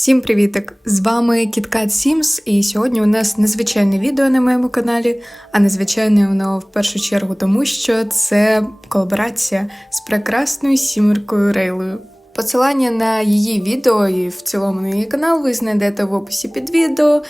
Всім привітик! З вами KitKat Sims, і сьогодні у нас незвичайне відео на моєму каналі, а незвичайне воно в першу чергу тому, що це колаборація з прекрасною сімеркою Рейлою. Посилання на її відео і в цілому на її канал ви знайдете в описі під відео,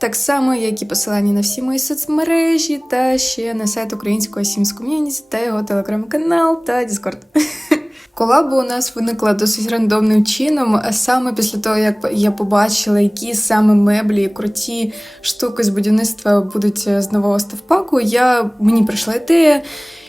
так само, як і посилання на всі мої соцмережі, та ще на сайт українського Sims Community та його телеграм-канал та Discord. Колаба у нас виникла досить рандомним чином, а саме після того, як я побачила, які саме меблі і круті штуки з будівництва будуть з нового ставпаку, я, мені прийшла ідея,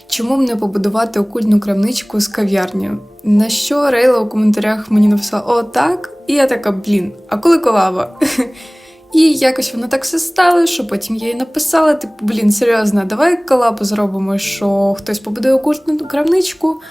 чому б не побудувати окультну крамничку з кав'ярнею. На що Рейла у коментарях мені написала О, так? І я така, блін, а коли колаба? І якось воно так все стало, що потім я їй написала: типу, блін, серйозно, давай колабу зробимо, що хтось побудує окультну крамничку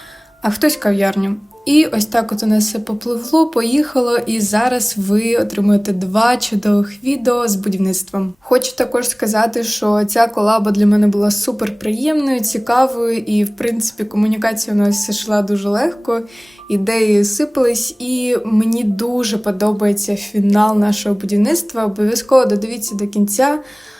а хтось кав'ярню. І ось так от у нас все попливло, поїхало, і зараз ви отримуєте два чудових відео з будівництвом. Хочу також сказати, що ця колаба для мене була супер приємною, цікавою, і в принципі комунікація у нас йшла дуже легко, ідеї сипались, і мені дуже подобається фінал нашого будівництва. Обов'язково додивіться до кінця.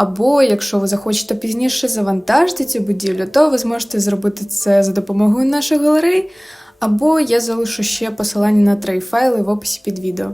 Або, якщо ви захочете пізніше завантажити цю будівлю, то ви зможете зробити це за допомогою наших галерей, або я залишу ще посилання на три файли в описі під відео.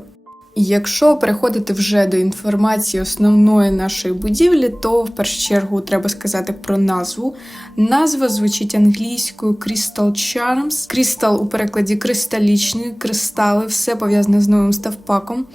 Якщо переходити вже до інформації основної нашої будівлі, то в першу чергу треба сказати про назву. Назва звучить англійською Crystal Charms. Crystal у перекладі кристалічний, кристали, все пов'язане з новим ставпаком.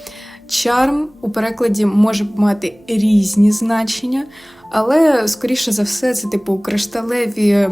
Чарм у перекладі може мати різні значення, але, скоріше за все, це типу кришталеві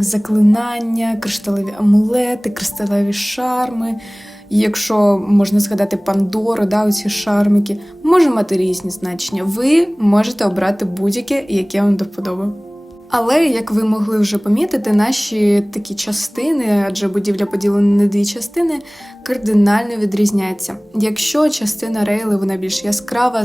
заклинання, кришталеві амулети, кришталеві шарми. І якщо можна згадати Пандору, да, оці шармики, може мати різні значення. Ви можете обрати будь-яке, яке вам до вподоби. Але, як ви могли вже помітити, наші такі частини, адже будівля поділена на дві частини, кардинально відрізняються. Якщо частина рейли вона більш яскрава,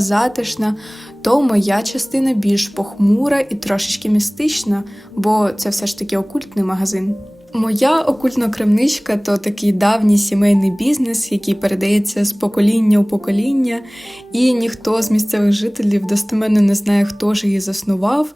затишна, то моя частина більш похмура і трошечки містична, бо це все ж таки окультний магазин. Моя окультна крамничка то такий давній сімейний бізнес, який передається з покоління у покоління, і ніхто з місцевих жителів достеменно не знає, хто ж її заснував.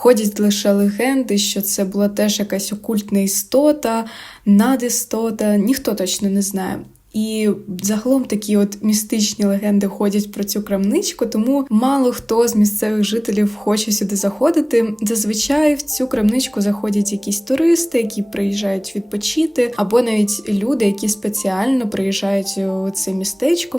Ходять лише легенди, що це була теж якась окультна істота, надістота, ніхто точно не знає. І загалом такі от містичні легенди ходять про цю крамничку, тому мало хто з місцевих жителів хоче сюди заходити. Зазвичай в цю крамничку заходять якісь туристи, які приїжджають відпочити, або навіть люди, які спеціально приїжджають у це містечко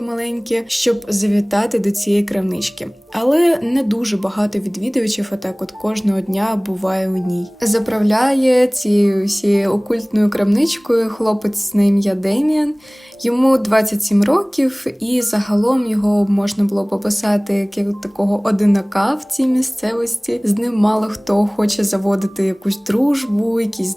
маленьке, щоб завітати до цієї крамнички. Але не дуже багато відвідувачів, отак от кожного дня буває у ній. Заправляє цією всією окультною крамничкою хлопець на ім'я Деміан. Йому 27 років, і загалом його можна було пописати як такого одинака в цій місцевості. З ним мало хто хоче заводити якусь дружбу, якісь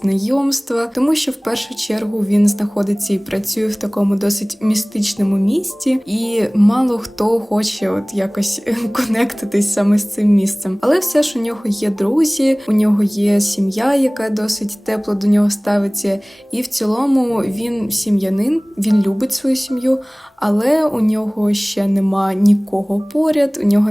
знайомства, тому що в першу чергу він знаходиться і працює в такому досить містичному місті, і мало хто хоче от якось конектитись саме з цим місцем. Але все ж у нього є друзі, у нього є сім'я, яка досить тепло до нього ставиться, і в цілому він сім'янин, він любить свою сім'ю, але у нього ще нема нікого поряд, у нього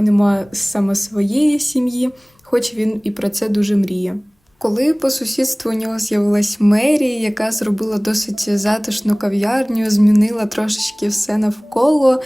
нема саме своєї сім'ї, хоч він і про це дуже мріє. Коли по сусідству у нього з'явилась Мері, яка зробила досить затишну кав'ярню, змінила трошечки все навколо.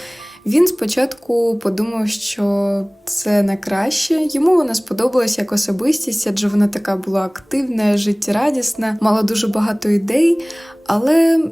Він спочатку подумав, що це на краще. Йому вона сподобалась як особистість, адже вона така була активна, життєрадісна, мала дуже багато ідей, але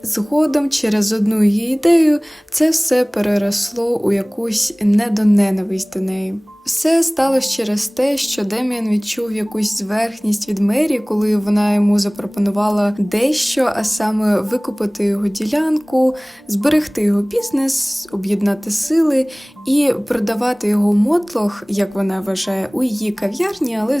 Згодом, через одну її ідею, це все переросло у якусь недоненависть до неї. Все сталося через те, що Деміан відчув якусь зверхність від Мері, коли вона йому запропонувала дещо, а саме викупити його ділянку, зберегти його бізнес, об'єднати сили і продавати його мотлох, як вона вважає, у її кав'ярні, але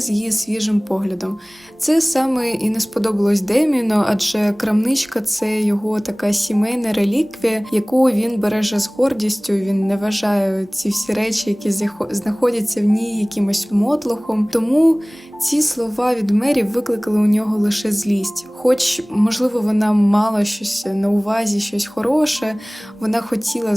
з її свіжим поглядом. Це саме і не сподобалось Деміну, адже крамничка це його така сімейна реліквія, яку він береже з гордістю. Він не вважає ці всі речі, які знаходяться в ній якимось мотлохом. Тому ці слова від Мері викликали у нього лише злість. Хоч, можливо, вона мала щось на увазі, щось хороше, вона хотіла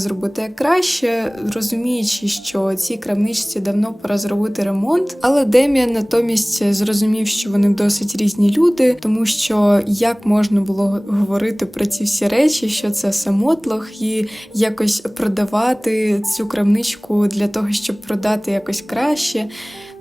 зробити краще, розуміючи, що цій крамничці давно пора зробити ремонт. Але Деміан натомість зрозумів, що вони досить різні люди, тому що як можна було говорити про ці всі речі, що це самотлох, і якось продавати цю крамничку для того, щоб продати якось краще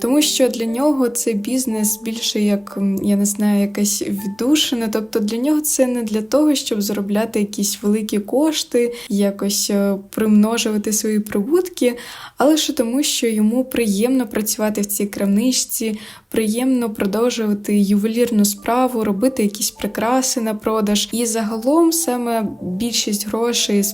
тому що для нього цей бізнес більше як я не знаю, якась віддушина. Тобто для нього це не для того, щоб заробляти якісь великі кошти, якось е, примножувати свої прибутки, а лише тому, що йому приємно працювати в цій крамничці, приємно продовжувати ювелірну справу, робити якісь прикраси на продаж. І загалом саме більшість грошей з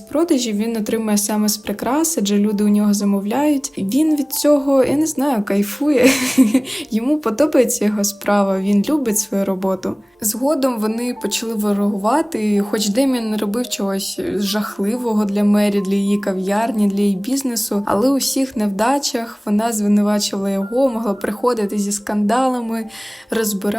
продажів він отримує саме з прикрас, адже люди у нього замовляють. Він від цього я не знаю, кайфує. Йому подобається його справа, він любить свою роботу. Згодом вони почали ворогувати, хоч Демін не робив чогось жахливого для Мері, для її кав'ярні, для її бізнесу, але у всіх невдачах вона звинувачувала його, могла приходити зі скандалами,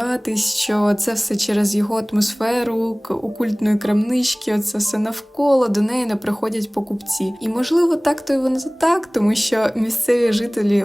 розбиратись, що це все через його атмосферу, окультної крамнички, оце все навколо до неї не приходять покупці. І можливо, так то й воно так, тому що місцеві жителі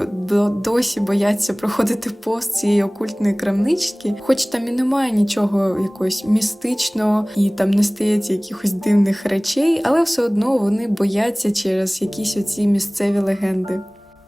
досі бояться проходити повз цієї окультної крамнички, хоч там і немає нічого якогось містичного і там не стається якихось дивних речей, але все одно вони бояться через якісь оці місцеві легенди.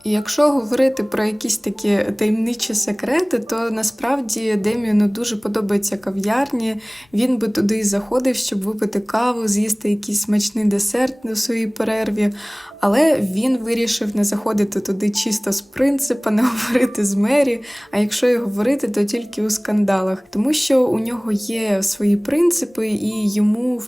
Якщо говорити про якісь такі таємничі секрети, то насправді Деміану дуже подобається кав'ярні. Він би туди і заходив, щоб випити каву, з'їсти якийсь смачний десерт на своїй перерві. Але він вирішив не заходити туди чисто з принципа, не говорити з мері. А якщо і говорити, то тільки у скандалах, тому що у нього є свої принципи, і йому в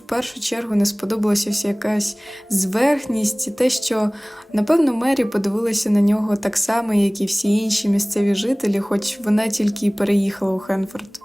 першу чергу не сподобалася якась зверхність, і те, що напевно Мері подивилася на нього так само, як і всі інші місцеві жителі, хоч вона тільки й переїхала у Хенфорд.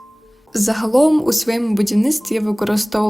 Загалом у своєму будівництві я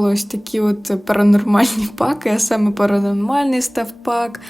ось такі от паранормальні паки, а саме паранормальний став пак,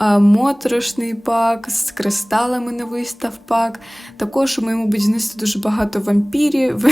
моторошний пак, з кристалами новий став пак. Також у моєму будівництві дуже багато вампірів,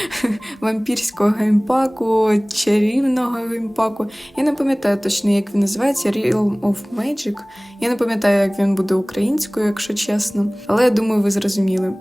вампірського геймпаку, чарівного геймпаку. Я не пам'ятаю точно, як він називається Realm of Magic. Я не пам'ятаю, як він буде українською, якщо чесно. Але я думаю, ви зрозуміли.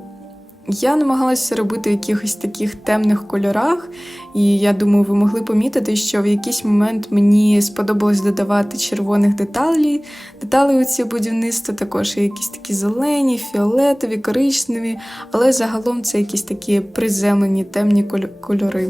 Я намагалася робити в якихось таких темних кольорах, і я думаю, ви могли помітити, що в якийсь момент мені сподобалось додавати червоних деталей. Деталі у ці будівництва також якісь такі зелені, фіолетові, коричневі, але загалом це якісь такі приземлені темні кольори.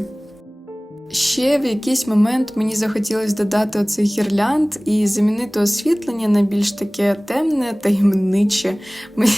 Ще в якийсь момент мені захотілося додати оцей гірлянд і замінити освітлення на більш таке темне, таємниче. Мені,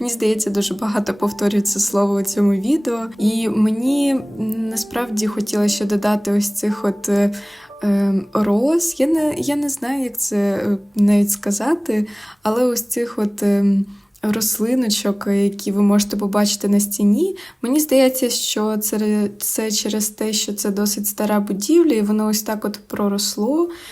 мені здається, дуже багато повторюю це слово у цьому відео. І мені насправді хотілося ще додати ось цих от. Е, ем, роз, я не я не знаю, як це е, навіть сказати, але ось цих от ем, рослиночок, які ви можете побачити на стіні. Мені здається, що це це через те, що це досить стара будівля, і воно ось так от проросло.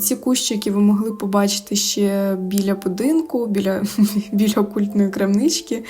Ці кущики ви могли побачити ще біля будинку, біля, біля окультної крамнички.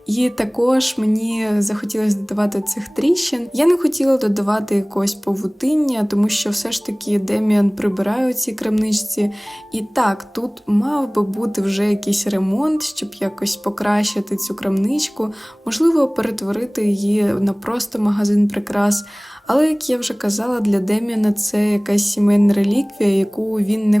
І також мені захотілося додавати цих тріщин. Я не хотіла додавати якогось повутиння, тому що все ж таки Деміан прибирає у цій крамничці. І так, тут мав би бути вже якийсь ремонт, щоб якось покращити цю крамничку, можливо, перетворити її на просто магазин прикрас. Але, як я вже казала, для Деміана це якась сімейна реліквія, яку він не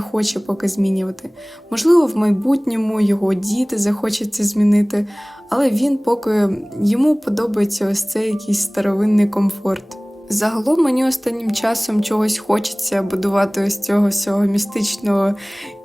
хоче поки змінювати. Можливо, в майбутньому його діти захочуть це змінити, але він поки йому подобається ось цей якийсь старовинний комфорт. Загалом мені останнім часом чогось хочеться будувати ось цього всього містичного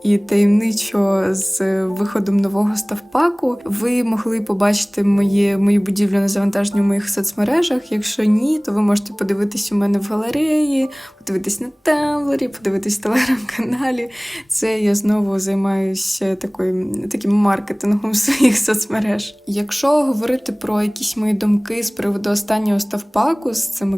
і таємничо з виходом нового ставпаку. Ви могли побачити моє, мою будівлю на завантаженні в моїх соцмережах. Якщо ні, то ви можете подивитись у мене в галереї, подивитись на Темблері, подивитись в телеграм-каналі. Це я знову займаюся такою, таким маркетингом своїх соцмереж. Якщо говорити про якісь мої думки з приводу останнього ставпаку з цими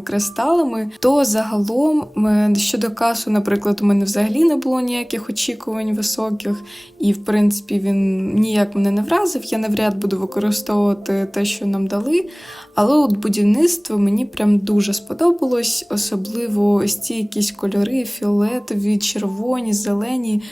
кристалами, то загалом е, щодо касу, наприклад, у мене взагалі не було ніяких очікувань високих, і в принципі він ніяк мене не вразив. Я навряд буду використовувати те, що нам дали. Але от будівництво мені прям дуже сподобалось, особливо ось ці якісь кольори, фіолетові, червоні, зелені.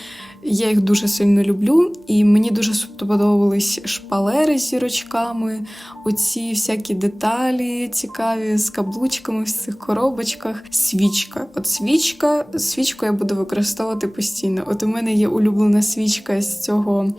Я їх дуже сильно люблю, і мені дуже сподобались шпалери з зірочками, оці всякі деталі цікаві з каблучками в цих коробочках. Свічка. От свічка, свічку я буду використовувати постійно. От у мене є улюблена свічка з цього.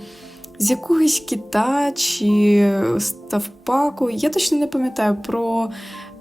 З якогось кита чи ставпаку. Я точно не пам'ятаю про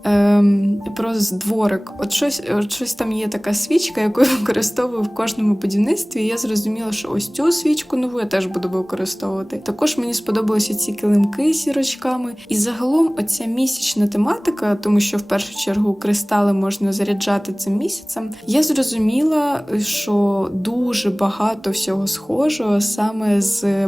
ем, про дворик. От щось от щось там є така свічка, яку я використовую в кожному будівництві. І я зрозуміла, що ось цю свічку нову я теж буду використовувати. Також мені сподобалися ці килимки з сірочками. І загалом оця місячна тематика, тому що в першу чергу кристали можна заряджати цим місяцем. Я зрозуміла, що дуже багато всього схожого саме з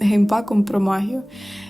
геймпаком про магію.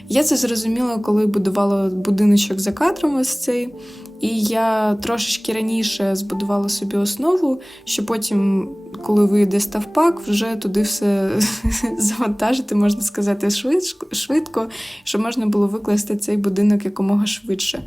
Я це зрозуміла, коли будувала будиночок за кадром ось цей. І я трошечки раніше збудувала собі основу, що потім, коли вийде ставпак, вже туди все завантажити, можна сказати, швидко, щоб можна було викласти цей будинок якомога швидше.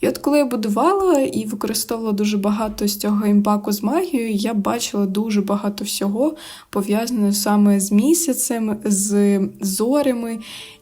І от коли я будувала і використовувала дуже багато з цього імпаку з магією, я бачила дуже багато всього пов'язане саме з місяцем, з зорями.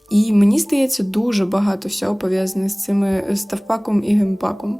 І мені здається, дуже багато всього пов'язане з цими ставпаком і геймпаком.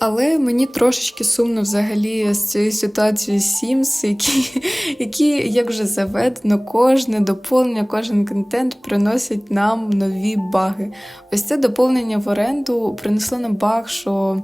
Але мені трошечки сумно взагалі з цією ситуацією Sims, які, які, як вже заведено, кожне доповнення, кожен контент приносить нам нові баги. Ось це доповнення в оренду принесло нам баг, що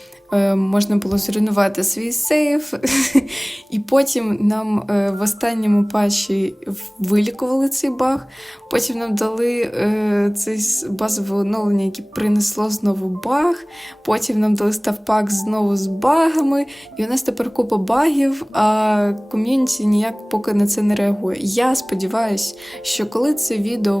можна було зруйнувати свій сейф, і потім нам е, в останньому патчі вилікували цей баг. Потім нам дали е, цей базове оновлення, яке принесло знову баг. Потім нам дали ставпак знову з багами, і у нас тепер купа багів, а ком'юніті ніяк поки на це не реагує. Я сподіваюся, що коли це відео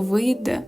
вийде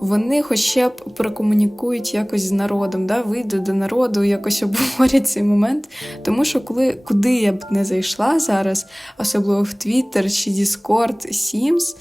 вони хоча б прокомунікують якось з народом, да, вийдуть до народу, якось обговорять цей момент. Тому що, коли куди я б не зайшла зараз, особливо в Twitter чи Discord, Sims,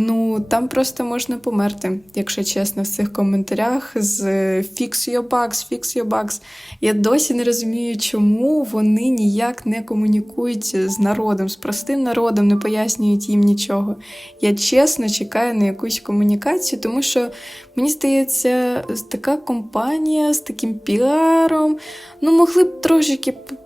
Ну, там просто можна померти, якщо чесно, в цих коментарях з fix your bugs, fix your bugs. Я досі не розумію, чому вони ніяк не комунікують з народом, з простим народом, не пояснюють їм нічого. Я чесно чекаю на якусь комунікацію, тому що мені здається, така компанія з таким піаром, ну могли б трошечки,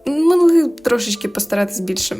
могли б трошечки постаратись більше.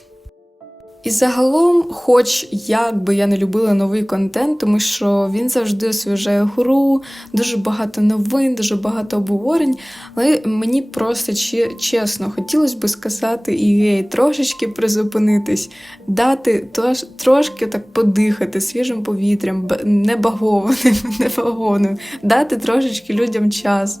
І загалом, хоч як би я не любила новий контент, тому що він завжди освіжає гру, дуже багато новин, дуже багато обговорень. Але мені просто чесно хотілося би сказати і гей, трошечки призупинитись, дати трошки так подихати свіжим повітрям, небагованим, небагованим, дати трошечки людям час,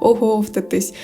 оговтатись,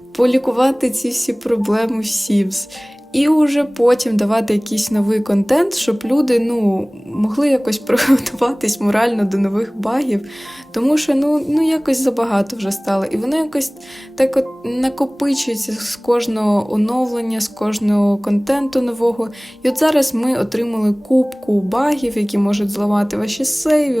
полікувати ці всі проблеми в Sims і вже потім давати якийсь новий контент, щоб люди ну, могли якось приготуватись морально до нових багів. Тому що ну, ну якось забагато вже стало. І воно якось так от накопичується з кожного оновлення, з кожного контенту нового. І от зараз ми отримали кубку багів, які можуть зламати ваші сейві,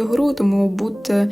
гру, тому будьте.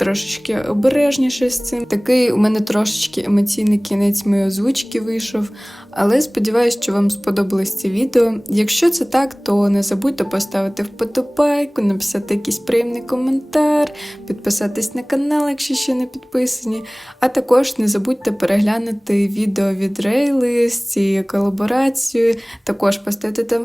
Трошечки обережніше з цим. Такий у мене трошечки емоційний кінець моєї озвучки вийшов. Але сподіваюся, що вам сподобалось це відео. Якщо це так, то не забудьте поставити вподобайку, написати якийсь приємний коментар, підписатись на канал, якщо ще не підписані. А також не забудьте переглянути відео від Рейли з цією колаборацією. Також поставити там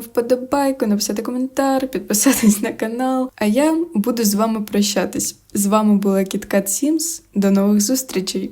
вподобайку, написати коментар, підписатись на канал. А я буду з вами прощатись. З вами була KitKat Сімс. До нових зустрічей!